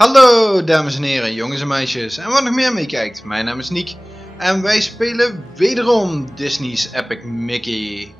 Hallo dames en heren, jongens en meisjes en wat nog meer meekijkt. Mijn naam is Niek en wij spelen wederom Disney's Epic Mickey.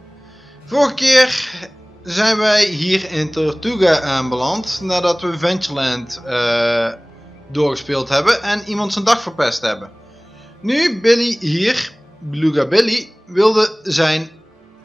Vorige keer zijn wij hier in Tortuga aanbeland nadat we Ventureland uh, doorgespeeld hebben en iemand zijn dag verpest hebben. Nu Billy hier, Beluga Billy, wilde zijn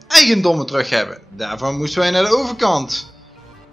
eigendommen terug hebben. Daarvan moesten wij naar de overkant.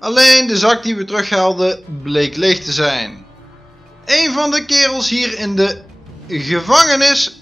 Alleen de zak die we terughaalden bleek leeg te zijn. Een van de kerels hier in de gevangenis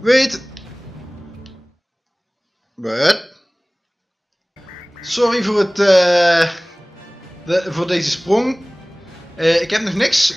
weet... Wat? Sorry voor, het, de, voor deze sprong. Uh, ik heb nog niks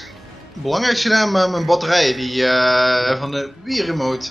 belangrijks gedaan, maar mijn batterijen die, uh, van de Wii Remote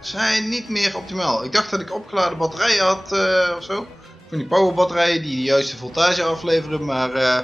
zijn niet meer optimaal. Ik dacht dat ik opgeladen batterijen had of zo van die powerbatterijen die de juiste voltage afleveren, maar uh,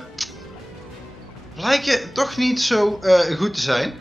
blijken toch niet zo uh, goed te zijn.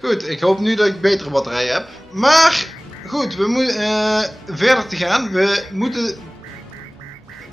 Goed, ik hoop nu dat ik betere batterijen heb. Maar goed, we moeten uh, verder te gaan. We moeten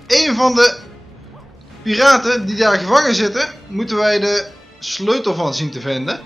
een van de piraten die daar gevangen zitten, moeten wij de sleutel van zien te vinden.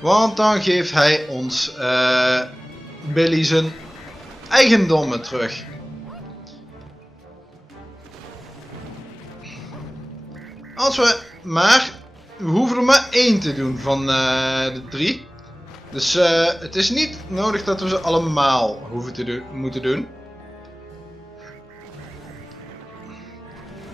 Want dan geeft hij ons Billy zijn eigendommen terug. Als we maar, we hoeven er maar één te doen van uh, de drie. Dus uh, het is niet nodig dat we ze allemaal hoeven te moeten doen.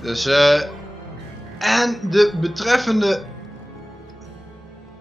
Dus uh, en de betreffende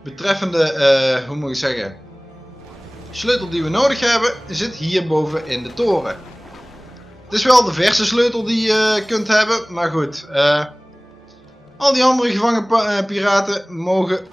betreffende, hoe moet ik zeggen, sleutel die we nodig hebben, zit hierboven in de toren. Het is wel de verse sleutel die je kunt hebben, maar goed. Uh, al die andere gevangen eh, piraten mogen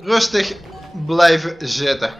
rustig blijven zitten.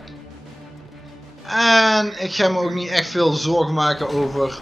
En ik ga me ook niet echt veel zorgen maken over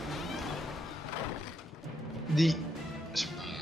die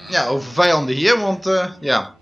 ja, over vijanden hier, want uh, ja.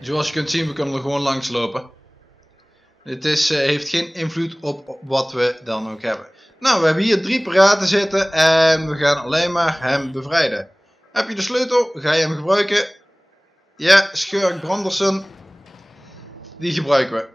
Zoals je kunt zien, we kunnen er gewoon langs lopen. Het is, uh, heeft geen invloed op wat we dan ook hebben. Nou, we hebben hier drie piraten zitten en we gaan alleen maar hem bevrijden. Heb je de sleutel? Ga je hem gebruiken? Ja, Schurk Branderson. Die gebruiken we.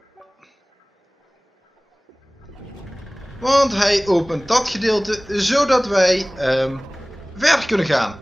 Want hij opent dat gedeelte zodat wij um, verder kunnen gaan.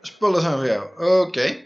Spullen zijn voor jou. Oké.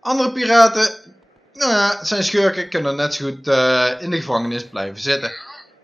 Andere piraten nou ja, zijn schurken kunnen net zo goed uh, in de gevangenis blijven zitten.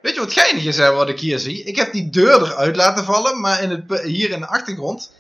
Weet je wat geinig is wat ik hier zie? Ik heb die deur eruit laten vallen, maar in het, hier in de achtergrond,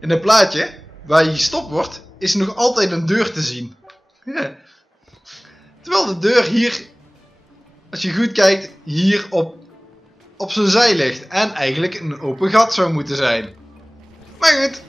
in het plaatje, waar je gestopt wordt, is nog altijd een deur te zien. Terwijl de deur hier, als je goed kijkt, hier op, op zijn zij ligt. En eigenlijk een open gat zou moeten zijn. Maar goed.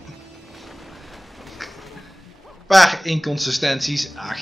Paar inconsistenties, ach.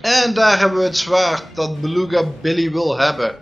En daar hebben we het zwaard dat Beluga Billy wil hebben.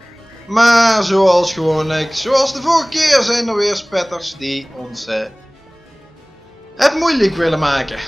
Maar zoals gewoonlijk, zoals de vorige keer, zijn er weer spetters die ons eh, het moeilijk willen maken.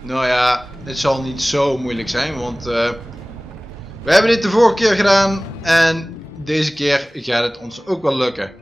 Nou ja, het zal niet zo moeilijk zijn, want uh, we hebben dit de vorige keer gedaan en deze keer gaat het ons ook wel lukken.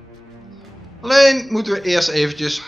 Alleen moeten we eerst eventjes...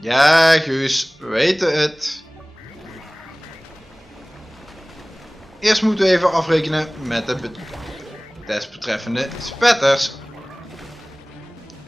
Ja, Guus, we weten het. Eerst moeten we even afrekenen met de desbetreffende spetters.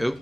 Oh.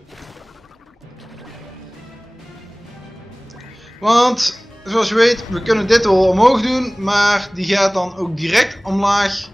Want, zoals je weet, we kunnen dit wel omhoog doen, maar die gaat dan ook direct omlaag.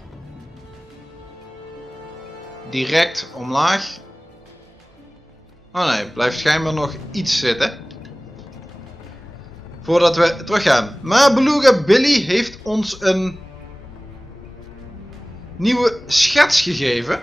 Direct omlaag. Oh nee, blijft schijnbaar nog iets zitten. Voordat we teruggaan. Maar Beluga Billy heeft ons een nieuwe schets gegeven.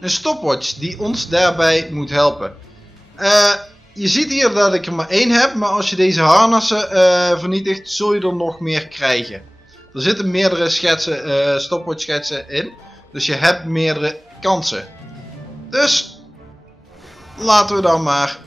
Een stopwatch die ons daarbij moet helpen. Uh, je ziet hier dat ik er maar één heb, maar als je deze harnassen uh, vernietigt, zul je er nog meer krijgen. Er zitten meerdere schetsen, uh, stopwatch schetsen in, dus je hebt meerdere kansen. Dus laten we dan maar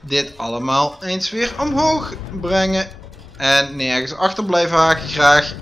dit allemaal eens weer omhoog brengen. En nergens achter blijven haken graag.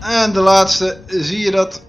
En de laatste zie je dat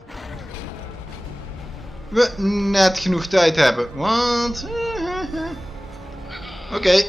we net genoeg tijd hebben. Want... Oké.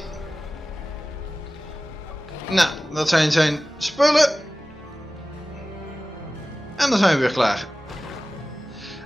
Nou, dat zijn zijn spullen. En dan zijn we weer klaar.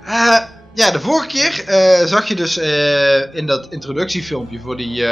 Uh, ja, de vorige keer uh, zag je dus uh, in dat introductiefilmpje voor die...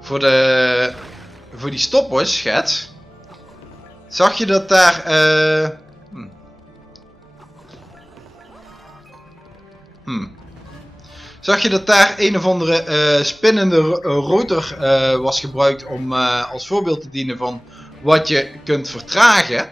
voor de... Voor die stopwatch schets. Zag je dat daar... Hmm. Hmm. Zag je dat daar een of andere spinnende rotor was gebruikt om als voorbeeld te dienen van wat je kunt vertragen?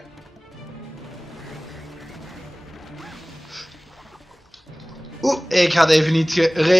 Oeh, ik had even niet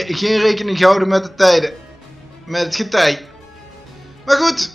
geen rekening gehouden met de tijden. Met het getij. Maar goed.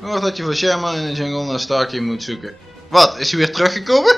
Hoor dat je voor Sherman in de jungle naar Starkey moet zoeken. Wat, is hij weer teruggekomen?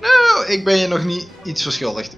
Nou, ik ben je nog niet iets verschuldigd.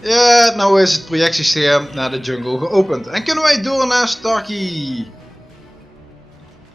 Ja, nou is het projectsysteem naar de jungle geopend. En kunnen wij door naar Starkey.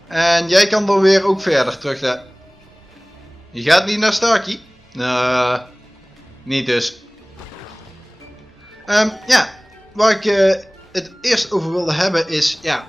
En jij kan dan weer ook verder terug naar... Je gaat niet naar Starkey? Nou, niet dus. Um, ja, waar ik uh, het eerst over wilde hebben is... Ja,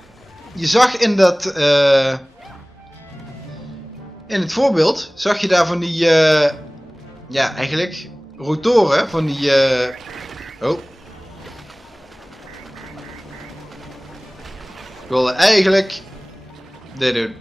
je zag in dat... Uh, in het voorbeeld zag je daar van die... Uh, ja, eigenlijk rotoren van die... Uh... Oh. Ik wilde eigenlijk dit doen.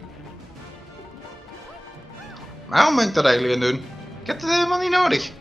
Waarom ben ik dat eigenlijk aan doen? Ik heb het helemaal niet nodig.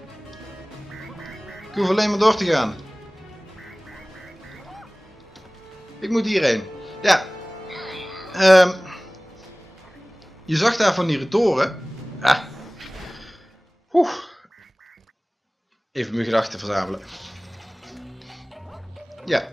Ik hoef alleen maar door te gaan. Ik moet hierheen. Ja. Um, je zag daar van die rotoren. Ah. Oeh even mijn gedachten verzamelen. Ja.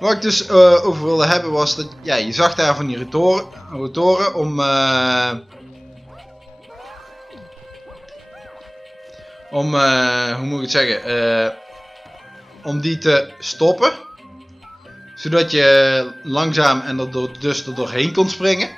Wat ik dus uh, over wilde hebben was dat, ja, je zag daar van die rotoren, rotoren om, uh, om, uh, hoe moet ik zeggen, om die te stoppen. Zodat je langzaam en er dus er doorheen kon springen.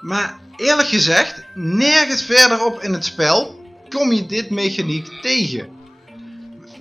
Maar eerlijk gezegd, nergens verderop in het spel kom je dit mechaniek tegen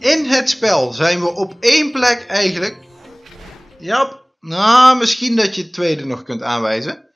in het spel zijn we op één plek eigenlijk. Ja, nou, misschien dat je het tweede nog kunt aanwijzen.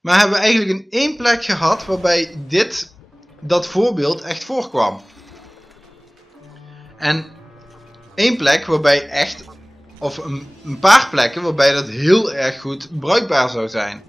Maar hebben we eigenlijk in één plek gehad waarbij dit, dat voorbeeld echt voorkwam. En één plek waarbij echt, of een, paar plekken waarbij dat heel erg goed bruikbaar zou zijn.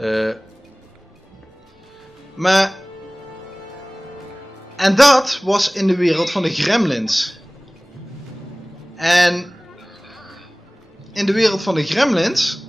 Uh, maar en dat was in de wereld van de gremlins. En in de wereld van de gremlins,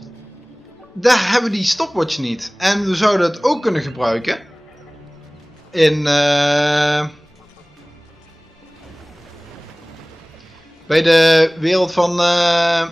daar hebben we die stopwatch niet. En we zouden het ook kunnen gebruiken in... Uh, bij de wereld van... Uh,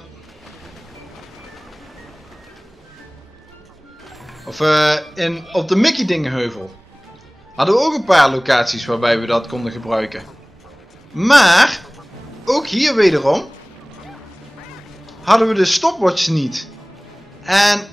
of uh, in, op de Mickey Dingenheuvel hadden we ook een paar locaties waarbij we dat konden gebruiken. Maar, ook hier wederom, hadden we de stopwatch niet. En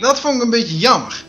dat vond ik een beetje jammer.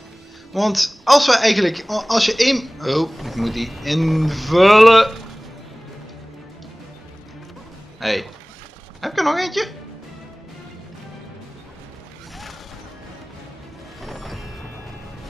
Want als we eigenlijk, als je één... Oh, ik moet die invullen. Hey, heb ik er nog eentje?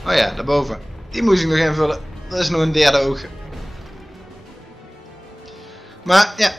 Oh ja, daarboven. Die moest ik nog invullen. Dat is nog een derde oog. Maar ja,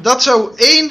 dat zou één...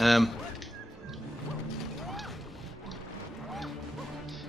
Um,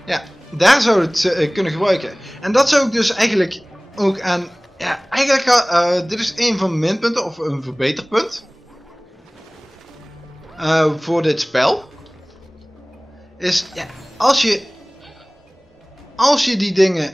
ja, daar zou het uh, kunnen gebruiken. En dat zou ik dus eigenlijk ook aan... Ja, eigenlijk, uh, dit is een van mijn minpunten, of een verbeterpunt. Uh, voor dit spel. Is, ja, als je, als je die dingen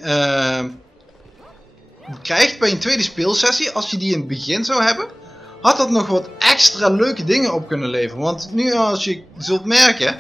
krijgt bij een tweede speelsessie, als je die in het begin zou hebben, had dat nog wat extra leuke dingen op kunnen leveren. Want nu als je zult merken,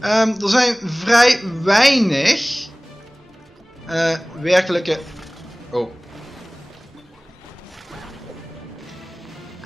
Ehm, er zijn vrij weinig werkelijke... Oh.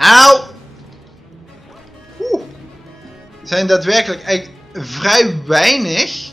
Auw! Oeh. Zijn daadwerkelijk eigenlijk vrij weinig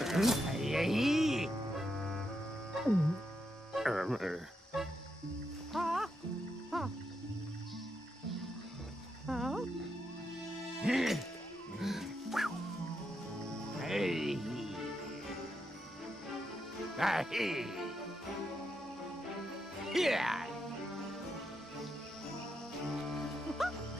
Yeah.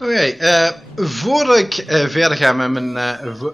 Oké, okay, eh, voordat ik uh, verder ga met mijn, uh,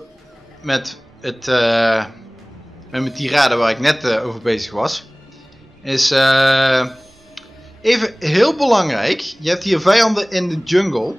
met het, met mijn tirade waar ik net over bezig was, is even heel belangrijk. Je hebt hier vijanden in de jungle.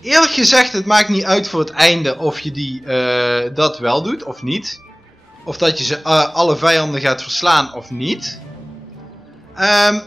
Eerlijk gezegd, het maakt niet uit voor het einde of je die, dat wel doet of niet. Of dat je ze alle vijanden gaat verslaan of niet. Um,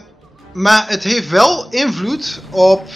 maar het heeft wel invloed op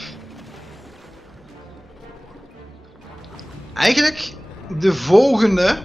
eigenlijk de volgende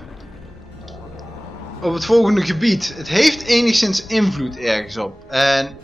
op het volgende gebied. Het heeft enigszins invloed ergens op. En...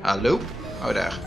Hallo? Oh, daar.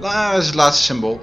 Daar is het laatste symbool.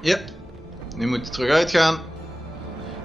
Ja. Nu moet het terug uitgaan.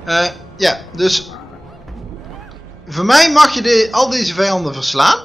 Uh, ja, dus... Voor mij mag je de, al deze vijanden verslaan.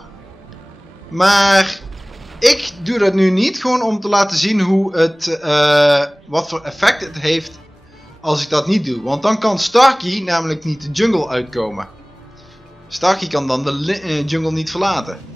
Maar ik doe dat nu niet, gewoon om te laten zien hoe het, uh, wat voor effect het heeft als ik dat niet doe. Want dan kan Starkey namelijk niet de jungle uitkomen. Starkey kan dan de uh, jungle niet verlaten.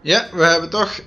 Ja, we hebben toch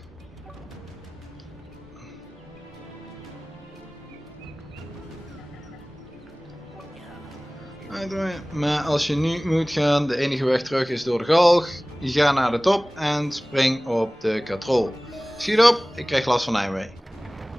Maar als je nu moet gaan, de enige weg terug is door de galg. Je gaat naar de top en spring op de katrol. Schiet op, ik krijg last van Nijmee.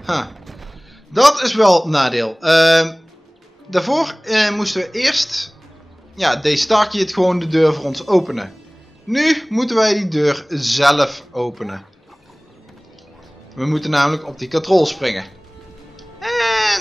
Huh. Dat is wel nadeel. Uh, daarvoor uh, moesten we eerst... Ja, Starkey het gewoon de deur voor ons openen. Nu moeten wij die deur zelf openen. We moeten namelijk op die katrol springen.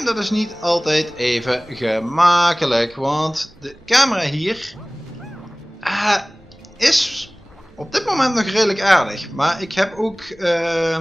En dat is niet altijd even gemakkelijk, want de camera hier uh, is op dit moment nog redelijk aardig. Maar ik heb ook... Uh,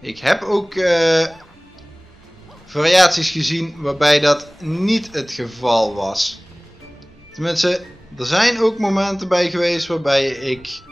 ik heb ook uh, variaties gezien waarbij dat niet het geval was. Tenminste, er zijn ook momenten bij geweest waarbij ik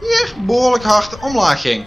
hier behoorlijk hard omlaag ging.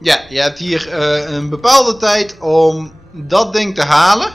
Ja, je hebt hier uh, een bepaalde tijd om dat ding te halen.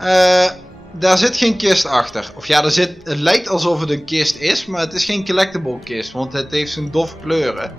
Uh, daar zit geen kist achter. Of ja, er zit, het lijkt alsof het een kist is, maar het is geen collectible kist. Want het heeft zijn dof kleuren.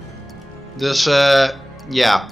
Dus uh, ja.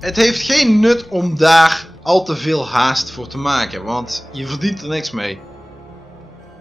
Het heeft geen nut om daar al te veel haast voor te maken, want je verdient er niks mee.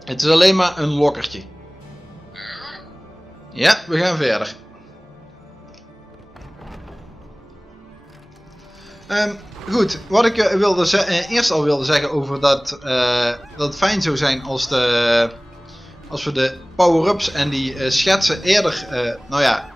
Het is alleen maar een lokkertje. Ja, we gaan verder. Um, goed, wat ik uh, wilde uh, eerst al wilde zeggen over dat, uh, dat het fijn zou zijn als, de, als we de power-ups en die schetsen eerder, nou ja,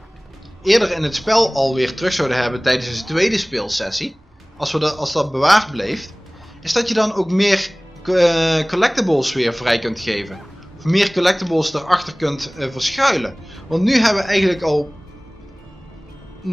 eerder in het spel alweer terug zouden hebben tijdens een tweede speelsessie, als, we dat, als dat bewaard bleef, is dat je dan ook meer eh, collectibles weer vrij kunt geven. Of meer collectibles erachter kunt eh, verschuilen. Want nu hebben we eigenlijk al 90%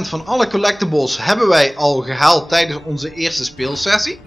van alle collectibles hebben wij al gehaald tijdens onze eerste speelsessie.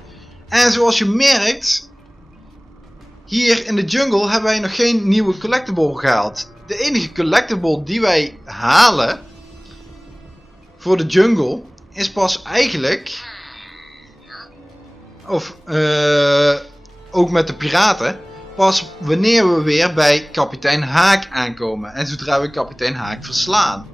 En zoals je merkt, hier in de jungle hebben wij nog geen nieuwe collectible gehaald. De enige collectible die wij halen voor de jungle is pas eigenlijk, of uh, ook met de piraten, pas wanneer we weer bij kapitein Haak aankomen. En zodra we kapitein Haak verslaan.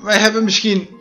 Wij hebben misschien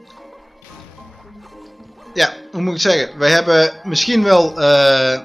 ja, hoe moet ik het zeggen? Wij hebben misschien wel uh,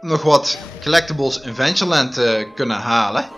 nog wat collectibles in Ventureland uh, kunnen halen.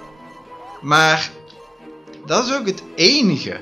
Maar dat is ook het enige.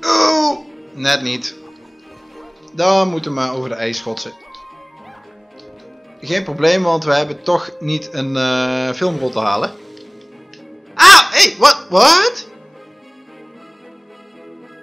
Oh, net niet. Dan moeten we maar over de ijs schotsen. Geen probleem, want we hebben toch niet een uh, filmrol te halen. Ah, hey, wat? Wat?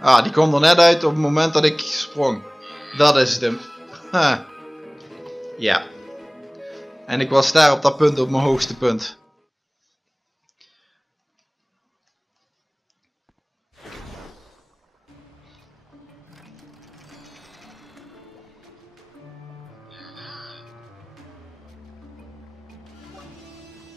Ah, die kwam er net uit op het moment dat ik sprong. Dat is het hem. Ja. En ik was daar op dat punt op mijn hoogste punt.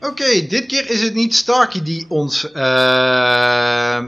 Oké, dit keer is het niet Starky die ons uh,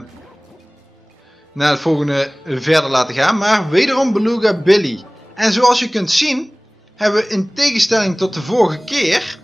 naar het volgende verder laten gaan. Maar wederom Beluga Billy. En zoals je kunt zien, hebben we in tegenstelling tot de vorige keer,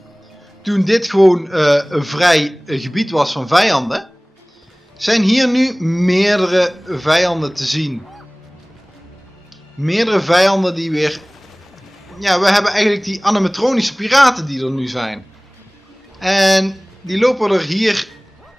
toen dit gewoon uh, een vrij gebied was van vijanden, zijn hier nu meerdere vijanden te zien. Meerdere vijanden die weer... Ja, we hebben eigenlijk die animatronische piraten die er nu zijn. En die lopen er hier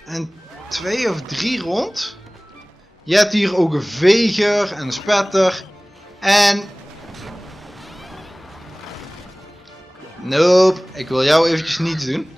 een twee of drie rond. Je hebt hier ook een veger en een spetter. En... Nope, ik wil jou eventjes niets doen.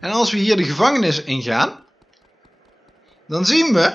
En als we hier de gevangenis ingaan, dan zien we,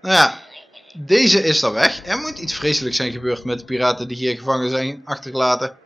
nou ja, deze is daar weg. Er moet iets vreselijks zijn gebeurd met de piraten die hier gevangen zijn achtergelaten.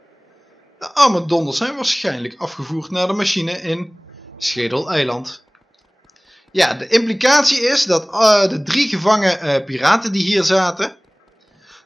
De arme donders zijn waarschijnlijk afgevoerd naar de machine in Schedel-eiland. Ja, de implicatie is dat uh, de drie gevangen uh, piraten die hier zaten,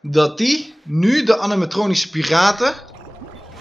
dat die nu de animatronische piraten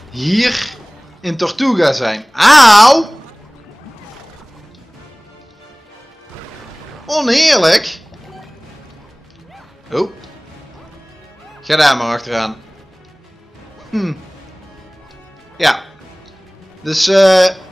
hier in Tortuga zijn. Auw! Oneerlijk! Oh. Ga daar maar achteraan. Hm. Ja. Dus eh...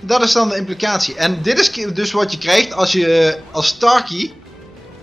dat is dan de implicatie. En dit is dus wat je krijgt als je als Starkey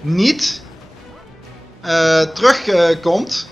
niet uh, terugkomt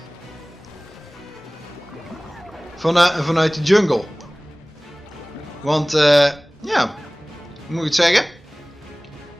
vanuit, vanuit de jungle. Want, uh, ja, moet ik het zeggen?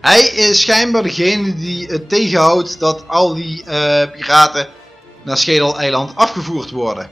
Hij is schijnbaar degene die het tegenhoudt dat al die uh, piraten naar Schedel-eiland afgevoerd worden.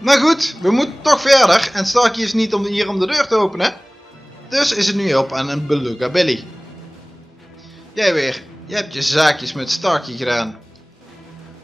Maar goed, we moeten toch verder. En Starkey is niet om hier om de deur te openen. Dus is het nu op aan een Beluga Billy. Jij weer. Je hebt je zaakjes met Starkey gedaan.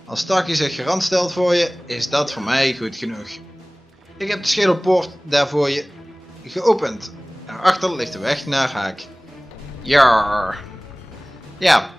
Als Starkey zich garant stelt voor je, is dat voor mij goed genoeg. Ik heb de schedelpoort daar voor je geopend. Daarachter ligt de weg naar Haak. Ja. Ja,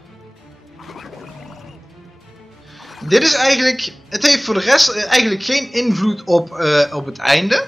dit is eigenlijk, het heeft voor de rest eh, eigenlijk geen invloed op, uh, op het einde.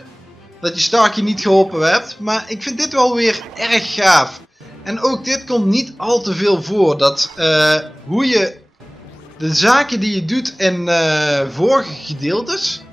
Dat je Starkey niet geholpen hebt. Maar ik vind dit wel weer erg gaaf. En ook dit komt niet al te veel voor. Dat uh, hoe je de zaken die je doet in vorige gedeeltes.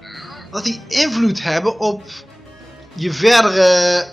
Dat die invloed hebben op je verdere.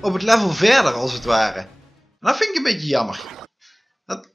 Op het level verder als het ware. En dat vind ik een beetje jammer. Dat,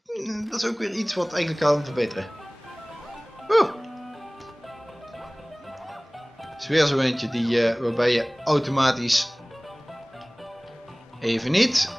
dat is ook weer iets wat eigenlijk kan verbeteren. Weer zo eentje die, uh, waarbij je automatisch... Even niet.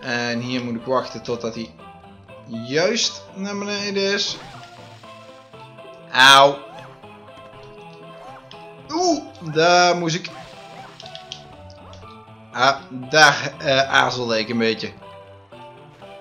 En hier moet ik wachten totdat hij juist naar beneden is. Auw. Oeh, daar moest ik. Ah, daar uh, aarzelde ik een beetje.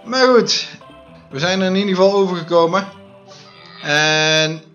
Maar goed, we zijn er in ieder geval overgekomen. En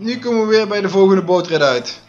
nu komen we weer bij de volgende bootrit uit.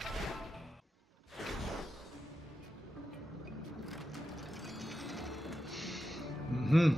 Mhm.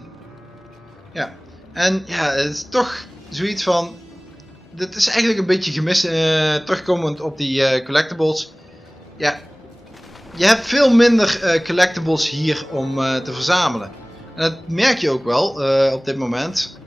Ja, en ja, het is toch zoiets van. Dit is eigenlijk een beetje gemist, uh, terugkomend op die uh, collectibles. Ja, je hebt veel minder uh, collectibles hier om te verzamelen. En dat merk je ook wel op dit moment.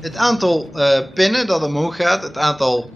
Het aantal pinnen dat omhoog gaat, het aantal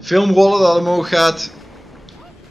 filmrollen dat omhoog gaat,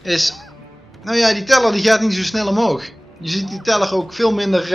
is. Nou ja, die teller die gaat niet zo snel omhoog. Je ziet die teller ook veel minder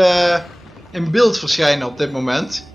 in beeld verschijnen op dit moment.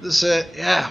Dus uh, ja.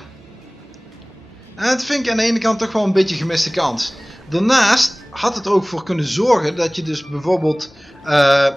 En dat vind ik aan de ene kant toch wel een beetje gemiste kans. Daarnaast had het ook voor kunnen zorgen dat je dus bijvoorbeeld uh,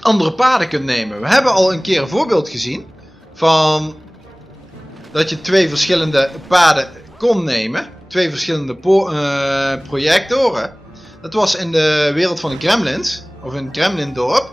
andere paden kunt nemen. We hebben al een keer een voorbeeld gezien van dat je twee verschillende paden kon nemen. Twee verschillende uh, projectoren. Dat was in de wereld van de Gremlins, of in het Gremlin dorp.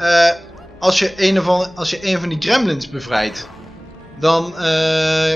Uh, als je een van, als je een van die gremlins bevrijdt, dan uh,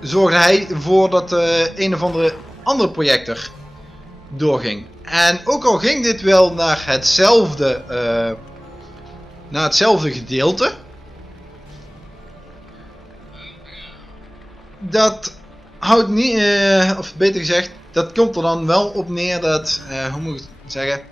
zorgde hij ervoor dat een of andere andere projector doorging. En ook al ging dit wel naar hetzelfde, naar hetzelfde gedeelte, dat houdt niet, of beter gezegd, dat komt er dan wel op neer dat, hoe moet ik het zeggen,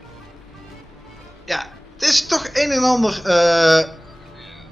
ja, het is toch een en ander uh,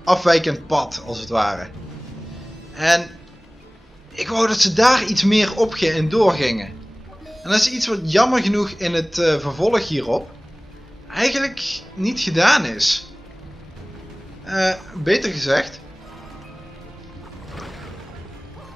afwijkend pad, als het ware. En ik wou dat ze daar iets meer op en doorgingen. En dat is iets wat jammer genoeg in het vervolg hierop eigenlijk niet gedaan is. Beter gezegd.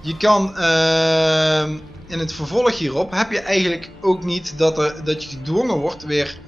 Je kan uh, in het vervolg hierop heb je eigenlijk ook niet dat, er, dat je gedwongen wordt weer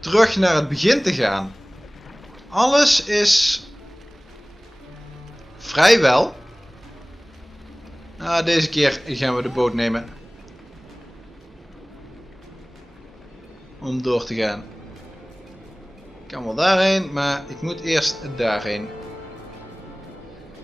terug naar het begin te gaan. Alles is vrijwel. Nou, deze keer gaan we de boot nemen. Om door te gaan. Ik kan wel daarheen, maar ik moet eerst daarheen.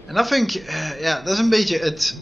En dat vind ik, uh, ja, dat is een beetje het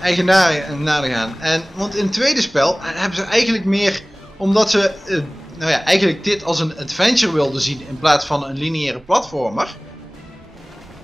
eigenaardig gaan. En, want in het tweede spel hebben ze eigenlijk meer omdat ze uh, nou ja, eigenlijk dit als een adventure wilden zien in plaats van een lineaire platformer.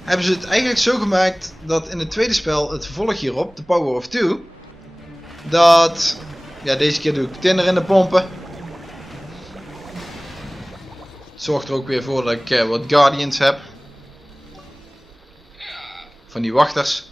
Hebben ze het eigenlijk zo gemaakt dat in het tweede spel, het vervolg hierop, The Power of Two. Dat, ja deze keer doe ik tinder in de pompen. Zorgt er ook weer voor dat ik uh, wat Guardians heb. Van die wachters.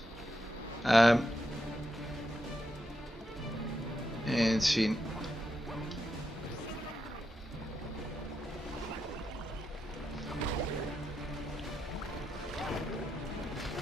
Um, eens zien.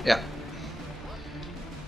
Ja.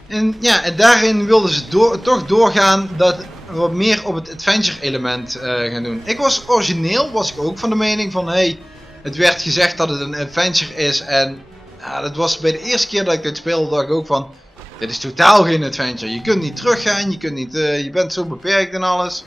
En ja, en daarin wilden ze toch doorgaan dat we meer op het adventure element uh, gaan doen. Ik was origineel, was ik ook van de mening van, hey, het werd gezegd dat het een adventure is en ja, dat was bij de eerste keer dat ik dit speelde, dacht ik ook van, dit is totaal geen adventure. Je kunt niet teruggaan, je, kunt niet, uh, je bent zo beperkt en alles.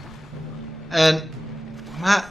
En, maar...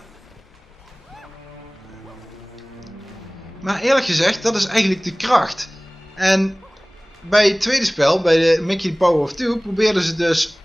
Maar eerlijk gezegd, dat is eigenlijk de kracht. En bij het tweede spel, bij de Mickey Power of Two, probeerden ze dus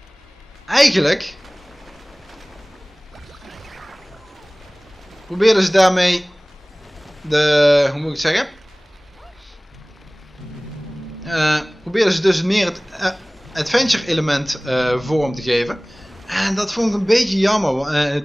eigenlijk... Probeerden ze daarmee de... Hoe moet ik het zeggen? Uh, probeerden ze dus meer het uh, adventure element uh, vorm te geven. En dat vond ik een beetje jammer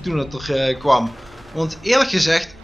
toen het er kwam. Want eerlijk gezegd,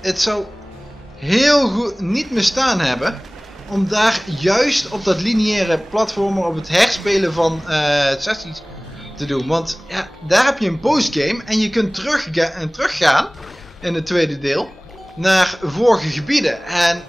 het zou heel goed niet mistaan hebben om daar juist op dat lineaire platform op het herspelen van sessies te doen. Want ja, daar heb je een postgame en je kunt terug en teruggaan in het tweede deel naar vorige gebieden. En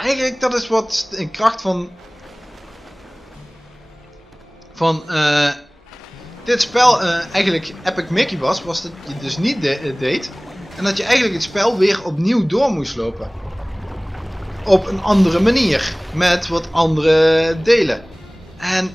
eigenlijk dat is wat een kracht van van uh, dit spel uh, eigenlijk Epic Mickey was, was dat je dus niet de deed. En dat je eigenlijk het spel weer opnieuw door moest lopen. Op een andere manier. Met wat andere delen. En...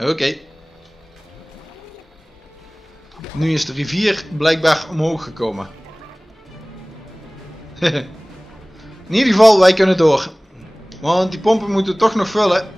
Oké. Nu is de rivier blijkbaar omhoog gekomen. In ieder geval, wij kunnen door. Want die pompen moeten toch nog vullen.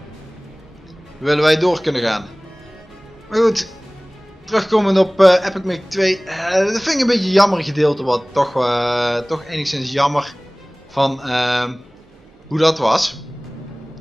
Willen wij door kunnen gaan. Maar goed. Terugkomend op uh, Epic Mic 2. Uh, dat vind ik een beetje jammer gedeelte. Wat toch, uh, toch enigszins jammer van ehm, hoe dat was.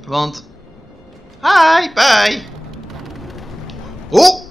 Want... Hi, bye! Oh!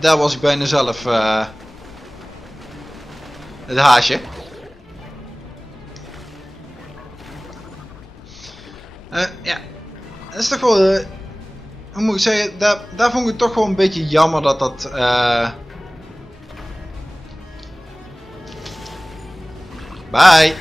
Daar was ik bijna zelf... het haasje. Uh, ja, dat is toch wel, uh, hoe moet ik zeggen, daar, daar vond ik het toch wel een beetje jammer dat dat... Uh... Bye!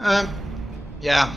Uh, ja.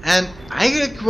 En eigenlijk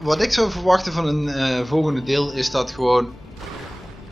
wat ik zou verwachten van een volgende deel is dat gewoon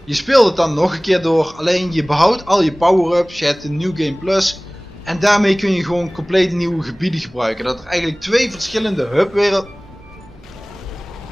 je speelt het dan nog een keer door, alleen je behoudt al je power-ups, je hebt een New Game Plus. En daarmee kun je gewoon compleet nieuwe gebieden gebruiken. Dat er eigenlijk twee verschillende hubwerelden...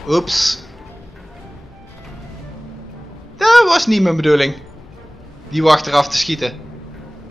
Oeps. Dat was niet mijn bedoeling. Die wacht eraf te schieten.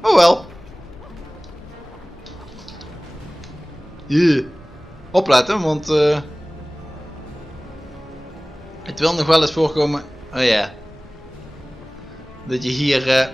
Oh wel. Yeah. Opletten, want... Uh, het wil nog wel eens voorkomen... Oh ja. Dat je hier...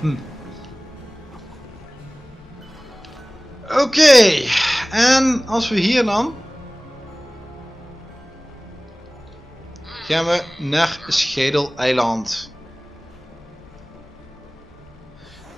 Hm. Oké, en als we hier dan... Gaan we naar Schedel-eiland.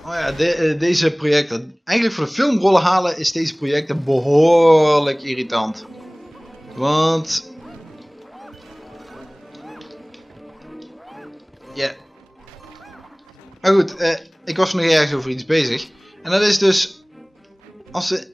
Oh ja, de, uh, deze projecten. Eigenlijk voor de filmrollen halen is deze projecten behoorlijk irritant. Want Ja. Maar goed, uh, ik was nog ergens over iets bezig. En dat is dus... Als ze,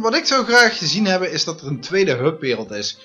wat ik zou graag gezien hebben is dat er een tweede hubwereld is.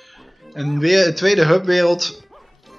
Een, weer, tweede hubwereld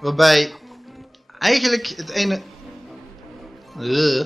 waarbij eigenlijk het ene... Uh.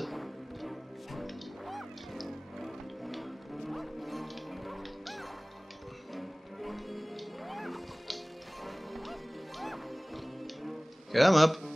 Come up.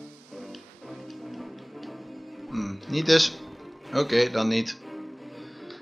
Niet dus? Oké, dan niet.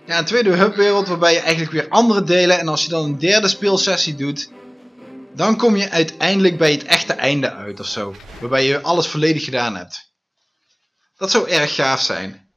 Ja, een tweede hubwereld waarbij je eigenlijk weer andere delen en als je dan een derde speelsessie doet, dan kom je uiteindelijk bij het echte einde uit of zo. Waarbij je alles volledig gedaan hebt. Dat zou erg gaaf zijn.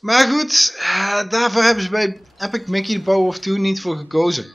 Maar goed, uh, daarvoor hebben ze bij Epic Mickey Power of Two niet voor gekozen.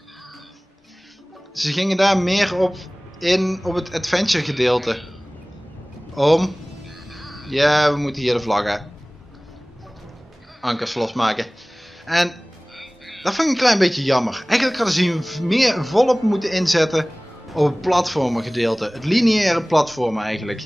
Ze gingen daar meer op in op het adventure gedeelte. Om ja, we moeten hier de vlaggen. Ankers losmaken. En dat vind ik een klein beetje jammer. Eigenlijk hadden ze meer volop moeten inzetten op het platformen gedeelte. Het lineaire platformen eigenlijk.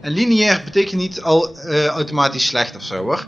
En lineair betekent niet al uh, automatisch slecht of zo hoor.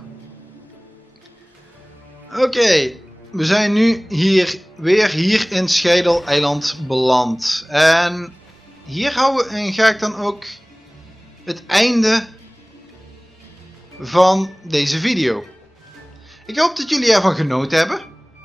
Oké, we zijn nu hier weer hier in Schedel-eiland beland. En hier houden, en ga ik dan ook het einde van deze video. Ik hoop dat jullie ervan genoten hebben.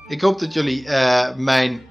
Ik hoop dat jullie uh, mijn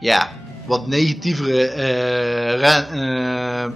ja, wat negatievere uh, uh,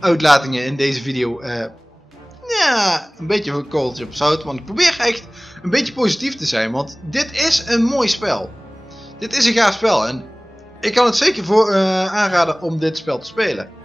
uitlatingen in deze video ja, een beetje kooltje op zout. Want ik probeer echt een beetje positief te zijn. Want dit is een mooi spel. Dit is een gaaf spel. En ik kan het zeker voor, aanraden om dit spel te spelen.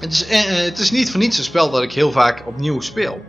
Het is, eh, eh, het is niet voor niets een spel dat ik heel vaak opnieuw speel.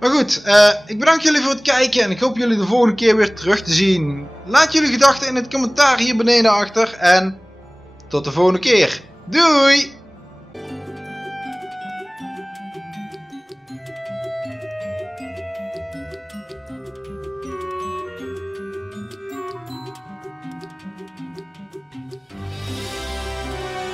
Maar goed, uh, ik bedank jullie voor het kijken en ik hoop jullie de volgende keer weer terug te zien. Laat jullie gedachten in het commentaar hier beneden achter en tot de volgende keer. Doei!